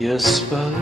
Yes ben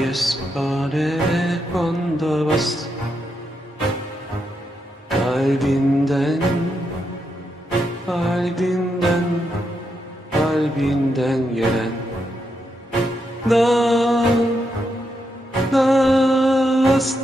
Yes bane banda bas. Kalbinden Kalbinden Kalbinden gelen. Da Dast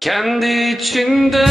Kendi içinde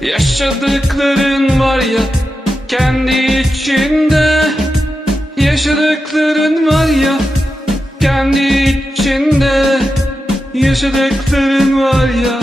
Yaşadıkların var ya Kendi içinde Yaşadıkların var ya Kendi içinde. Yaşadıkların var ya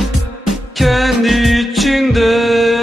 Kendi içinde.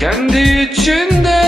Kendi içinde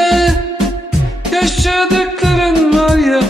Yaşadıkların var ya.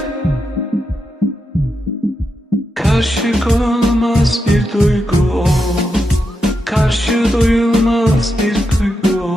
Karşı konulmaz bir duygu o. Karşı doyulmaz bir duygu o.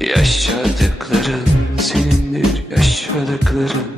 Yaşadıkların senindir yaşadıkların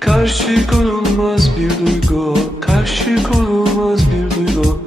Karşı konulmaz bir duygu Karşı konulmaz bir duygu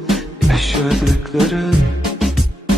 Yaşadıkların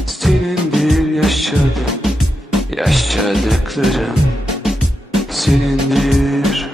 senindir yaşadık Yaşadıkların senindir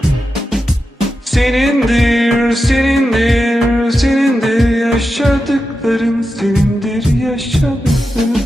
Senindir, senindir, senindir yaşadıkların senindir yaşadıkların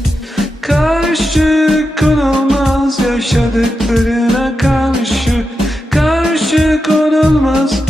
Karşı konulmaz yaşadıklarına karşı Karşı konulmaz.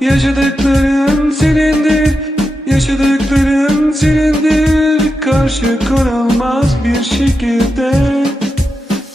Yaşadıkların senindir Yaşadıkların senindir. Karşı konulmaz bir şekilde.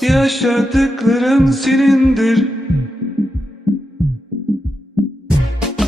Yaşadıkların senindir.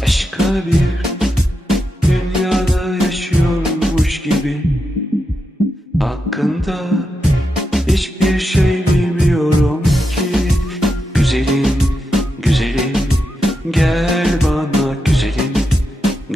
Başka bir dünyada yaşıyormuş gibi. Hakkında hiçbir şey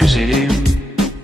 Güzelim,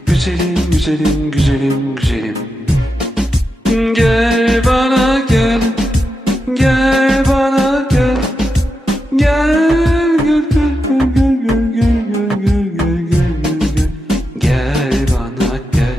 güzelim, güzelim, güzelim, güzelim Gel bana gel Gel bana gel Gel gel gel gel gel gel gel gel gel gel gel Gel bana gel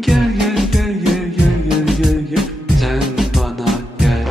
Gel gel gel gel gel gel gel gel Sen bana gel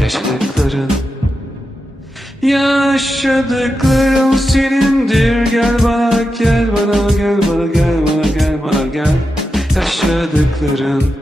Yaşadıkların Yaşadıklarım senindir. Gel bana gel bana gel bana gel bana gel bana gel. Yaşadıkların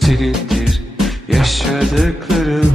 senindir. Yaşadıklarım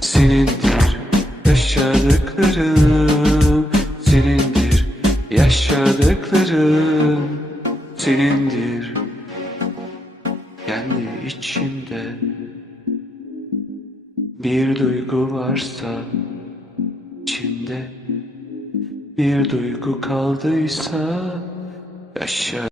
senindir. Yaşadıklarım senindir. Yaşadıklarım senindir. Kendi içinde bir duygu varsa içinde bir duygu kaldıysa yaşa